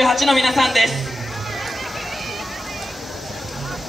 48の皆さんです。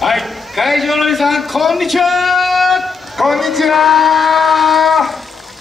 はい会場の皆さんこんにちは。こんにちは。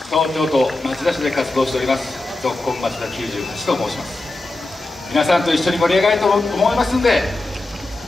東京都町田市で活動しております続婚町田98と申します。皆さんと一緒に盛り上がりたいと思いますんで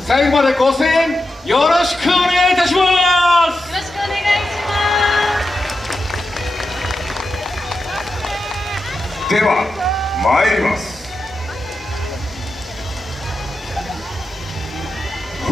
最後までご声援よろしくお願いいたします。よろしくお願いします。では参ります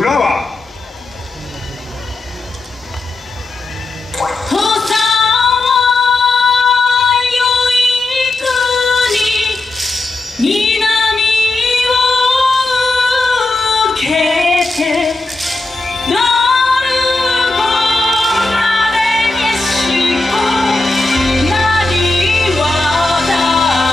Brava!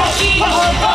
は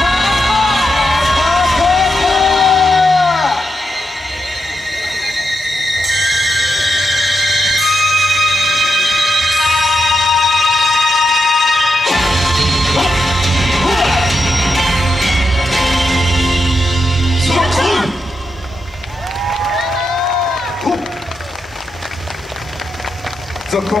続行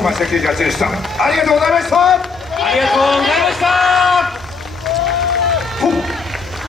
ありがとうございました。ありがとうございました。